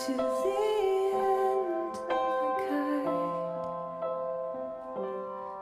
To the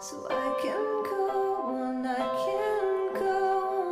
so I can go on, I can go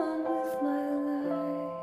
on with my life.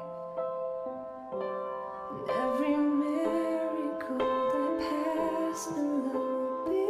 And every miracle I pass below will be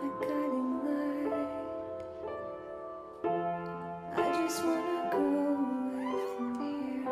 my guiding light. I just wanna go away from here.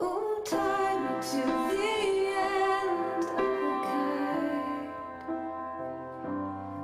Oh, tie me to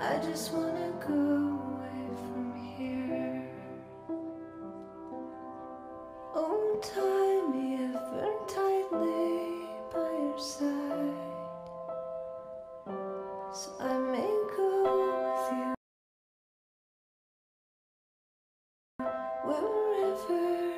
I just wanna go away from here. Oh, tie me ever tightly by your side, so I may go with you wherever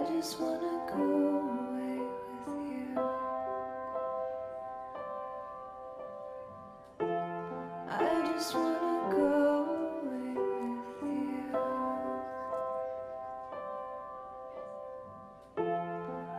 I just wanna go away with you. I just wanna go away with you.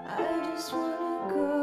I just wanna go